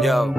Yo.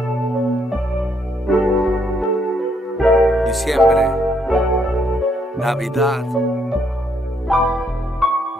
Diciembre. Navidad.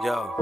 Yo.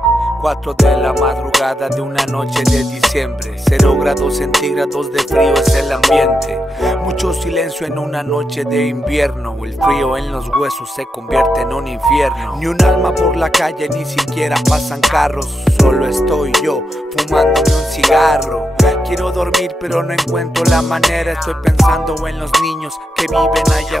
4 de la madrugada de una noche de diciembre. 0 grados centígrados de frío es el ambiente. Mucho silencio en una noche de invierno. El frío en los huesos se convierte en un infierno. Ni un alma por la calle, ni siquiera pasan carros. Solo estoy yo fumándome un cigarro. Quiero dormir pero no encuentro la manera. Estoy pensando en los niños que viven allá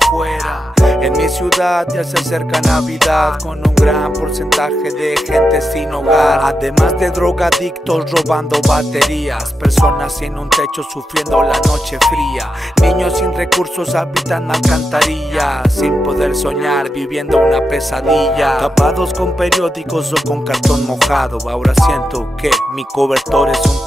afuera En mi ciudad ya se acerca Navidad Con un gran porcentaje de gente sin hogar. Además de drogadictos robando baterías. Personas sin un techo sufriendo la noche fría. Niños sin recursos habitan alcantarillas. Sin poder soñar viviendo una pesadilla. Tapados con periódicos o con cartón mojado. Ahora siento que mi cobertor es un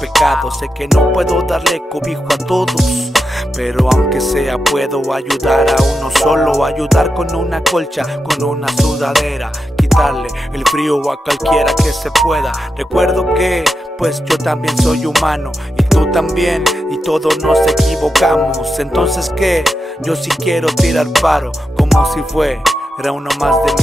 pecado. Sé que no puedo darle cobijo a todos. Pero aunque sea puedo ayudar a uno solo, ayudar con una colcha, con una sudadera, quitarle el frío a cualquiera que se pueda. Recuerdo que, pues yo también soy humano y tú también, y todos nos equivocamos. Entonces que, yo sí quiero tirar paro, como si fue era uno más de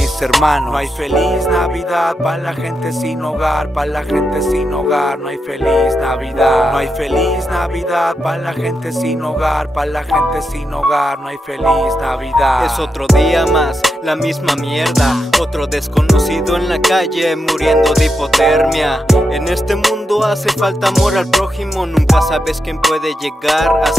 mis hermanos. No hay feliz Navidad para la gente sin hogar, para la gente sin hogar. No hay feliz Navidad. No hay feliz Navidad para la gente sin hogar, para la gente sin hogar. No hay feliz Navidad. Es otro día más, la misma mierda. Otro desconocido en la calle muriendo de hipotermia. En este mundo hace falta amor al prójimo. Nunca sabes quién puede llegar a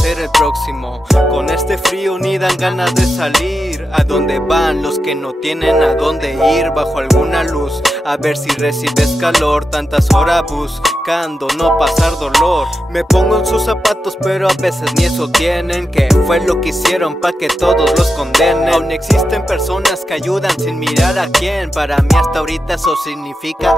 ser el próximo. Con este frío ni dan ganas de salir. ¿A dónde van los que no tienen a dónde ir bajo alguna luz. A ver si recibes calor, tantas horas buscando no pasar dolor. Me pongo en sus zapatos, pero a veces ni eso tienen. Que fue lo que hicieron pa' que todos los condenen. Aún existen personas que ayudan sin mirar a quién. Para mí, hasta ahorita eso significa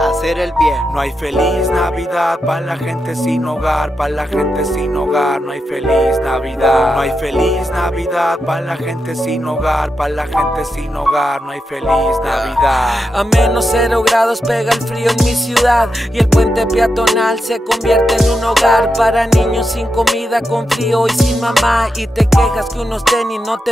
hacer el bien. No hay feliz Navidad para la gente sin hogar, para la gente sin hogar. No hay feliz Navidad. No hay feliz Navidad para la gente sin hogar, para la gente sin hogar no hay feliz Navidad. A menos cero grados pega el frío en mi ciudad y el puente peatonal se convierte en un hogar para niños sin comida, con frío y sin mamá. Y te quejas que unos tenis no te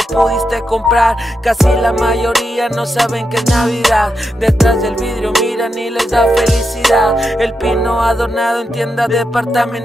pudiste comprar. Casi la mayoría no saben que es Navidad. Detrás del vidrio miran y les da felicidad. El pino adornado en tienda departamental.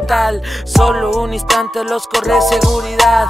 Solo un instante los corre seguridad.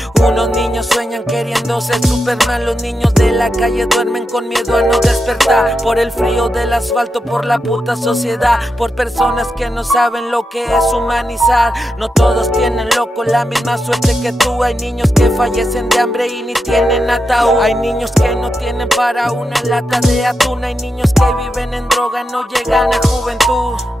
Unos niños sueñan queriendo ser Superman, los niños de la calle duermen con miedo a no despertar. Por el frío del asfalto, por la puta sociedad. Por personas que no saben lo que es humanizar. No todos tienen loco la misma suerte que tú. Hay niños que fallecen de hambre y ni tienen ataúd. Hay niños que no tienen para una lata de atún. Hay niños que viven en droga, no llegan a juventud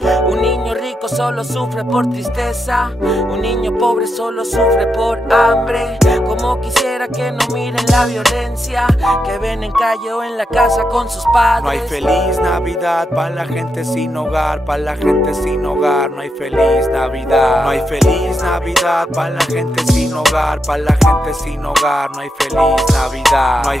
un niño rico solo sufre por tristeza, un niño pobre solo sufre por hambre. Como quisiera que no miren la violencia que ven en calle o en la casa con sus padres. No hay feliz Navidad para la gente sin hogar, para la gente sin hogar. No hay feliz Navidad. No hay feliz Navidad para la gente sin hogar, para la gente sin hogar. No hay feliz Navidad. No hay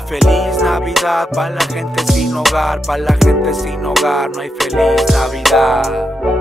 feliz Navidad para la gente sin hogar, para la gente sin hogar. No hay feliz Navidad.